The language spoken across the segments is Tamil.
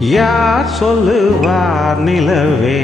யார் சொல்லுவார் நிலவே?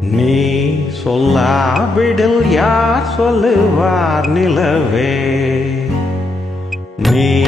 நீ சொல்லாவிடில் யார் சொல்லுவார் நிலவே? நீ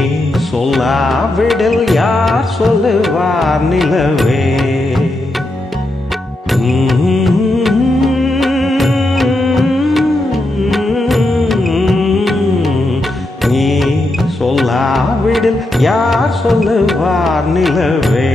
சொல்லாவிடில் யார் சொல்லுவார் நிலவே? சொல்லாவிடில் யார் சொல்லுவார் நிலவே?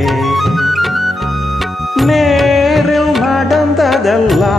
நேரில் நடந்ததல்லா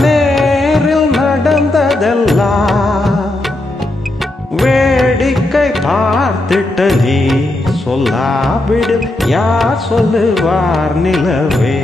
நேரில் நடந்ததல்லா வேடிக்கை பார்த்துட்ட நீ சொல்லாவிடில் யார் சொல்லுவார் நிலவே?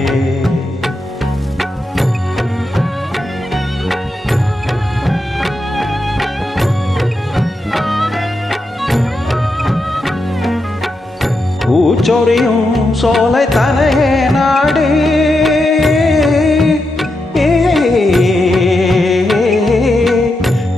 பூச்சொரியும் சோலை தனையே நாடி.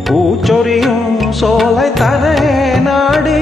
பூச்சொரியும் சோலை தனையே நாடி.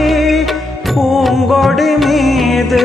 பூங்கொடி மீது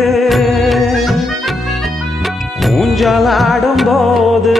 ஊஞ்சலாடும் போது.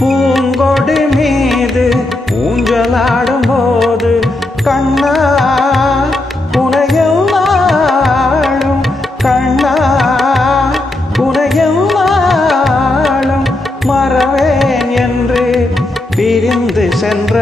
பூங்கொடி மீது ஊஞ்சலாடும் சென்ற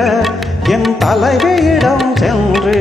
என் தலைவியிடம் சென்று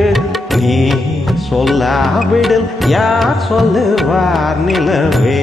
நீ சொல்லாவிடில் யார் சொல்லுவார் நிலவே?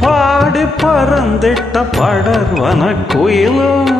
பாடு பறந்திட்ட படர்வன குயிலும்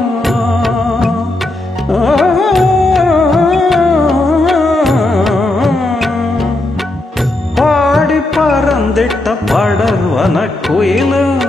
பறந்திட்ட படர்வன குயிலும்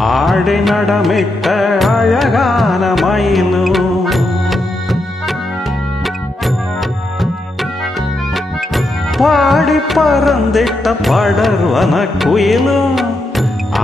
ஆடி நடமிட்ட அழகான மயிலும் பாடி பறந்திட்ட படர்வன குயிலும்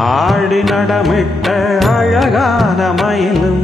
ஆடி நடமிட்ட அழகான மயிலும்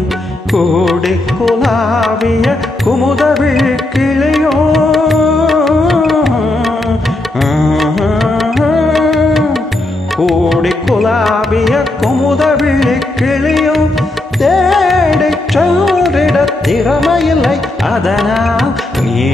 குமுதவி கிளியும் தேடிச் சென்றிட திறமையில்லை. அதனால் நீ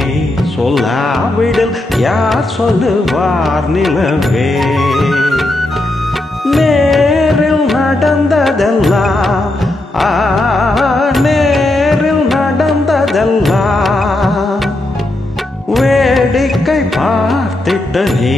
சொல்லாவிடில் யார் சொல்லுவார் நிலவே? நேரில் நடந்ததெல்லாம் ஆ நேரில் நடந்ததெல்லாம் வேடிக்கை பார்த்திட்ட நீ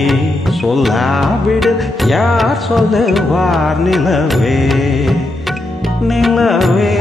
சொல்லாவிடு. யார் சொல்லுவார் நிலவே? நிலவே.